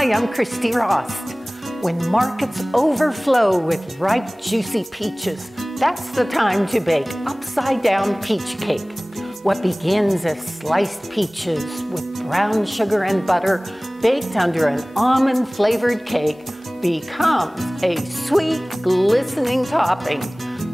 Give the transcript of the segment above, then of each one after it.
Hi, I'm Christy Rost. When markets overflow with ripe, juicy peaches, that's the time to bake upside down peach cake. What begins as sliced peaches with brown sugar and butter baked under an almond flavored cake becomes a sweet, glistening topping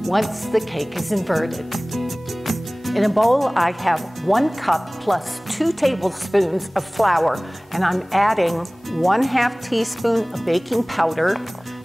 once the cake is inverted. In a bowl, I have one cup plus two tablespoons of flour, and I'm adding one half teaspoon of baking powder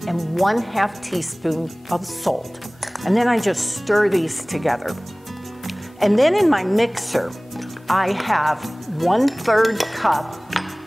and one half teaspoon of salt. And then I just stir these together. And then in my mixer, I have one third cup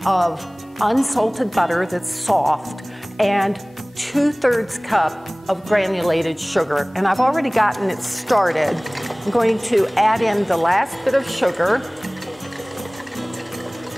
of unsalted butter that's soft and two thirds cup of granulated sugar. And I've already gotten it started. I'm going to add in the last bit of sugar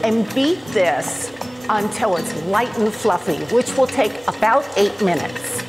and beat this until it's light and fluffy, which will take about eight minutes.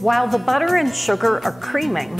While the butter and sugar are creaming,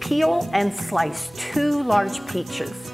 peel and slice two large peaches.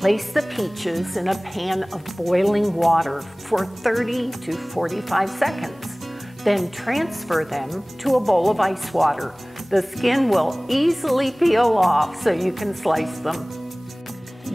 Place the peaches in a pan of boiling water for 30 to 45 seconds. Then transfer them to a bowl of ice water the skin will easily peel off so you can slice them.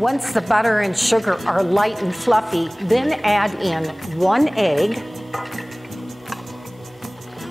Once the butter and sugar are light and fluffy, then add in one egg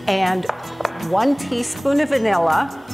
and one teaspoon of vanilla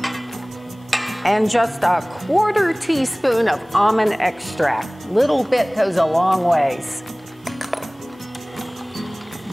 and just a quarter teaspoon of almond extract. Little bit goes a long ways.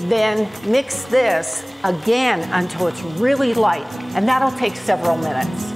Then mix this again until it's really light, and that'll take several minutes.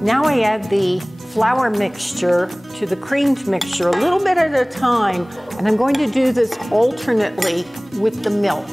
Now I add the flour mixture to the creamed mixture a little bit at a time, and I'm going to do this alternately with the milk.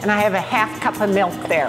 And I have a half cup of milk there.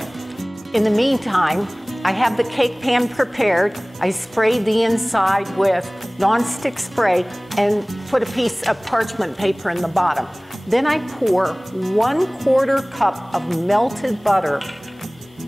In the meantime, I have the cake pan prepared. I sprayed the inside with nonstick spray and put a piece of parchment paper in the bottom. Then I pour one quarter cup of melted butter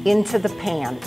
into the pan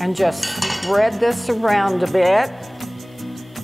and just spread this around a bit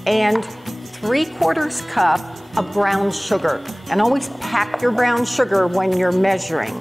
and three quarters cup of brown sugar. And always pack your brown sugar when you're measuring.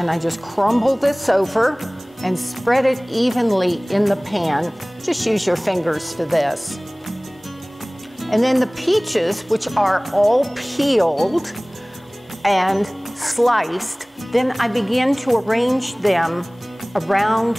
And I just crumble this over and spread it evenly in the pan. Just use your fingers for this. And then the peaches, which are all peeled and sliced, then I begin to arrange them around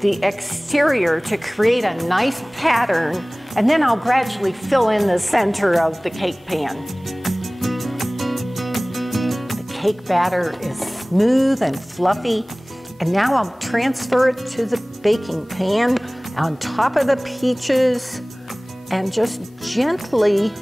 the exterior to create a nice pattern, and then I'll gradually fill in the center of the cake pan. The cake batter is smooth and fluffy, and now I'll transfer it to the baking pan on top of the peaches and just gently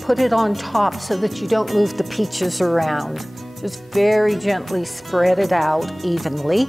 put it on top so that you don't move the peaches around. Just very gently spread it out evenly.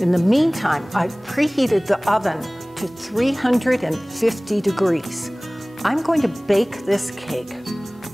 In the meantime, I've preheated the oven to 350 degrees. I'm going to bake this cake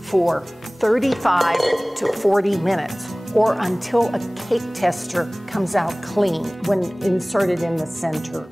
for 35 to 40 minutes or until a cake tester comes out clean when inserted in the center.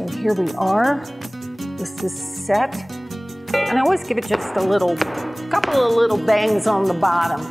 So here we are. This is set. And I always give it just a little, couple of little bangs on the bottom.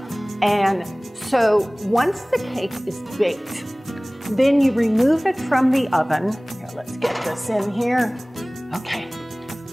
And so once the cake is baked, then you remove it from the oven. Here, let's get this in here. Okay.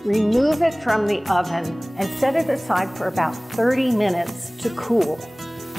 Remove it from the oven and set it aside for about 30 minutes to cool.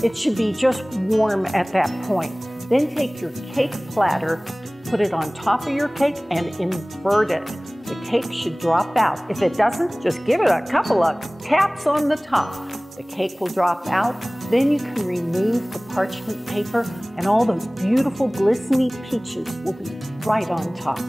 It should be just warm at that point. Then take your cake platter, put it on top of your cake and invert it. The cake should drop out. If it doesn't, just give it a couple of taps on the top. The cake will drop out. Then you can remove the parchment paper and all those beautiful glistening peaches will be right on top.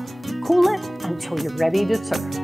Cool it until you're ready to serve.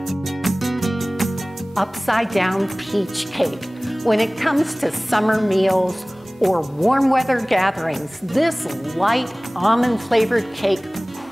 Upside down peach cake. When it comes to summer meals, or warm weather gatherings, this light almond flavored cake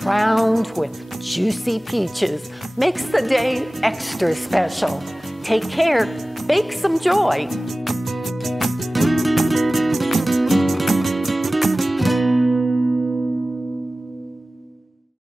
crowned with juicy peaches makes the day extra special. Take care, bake some joy.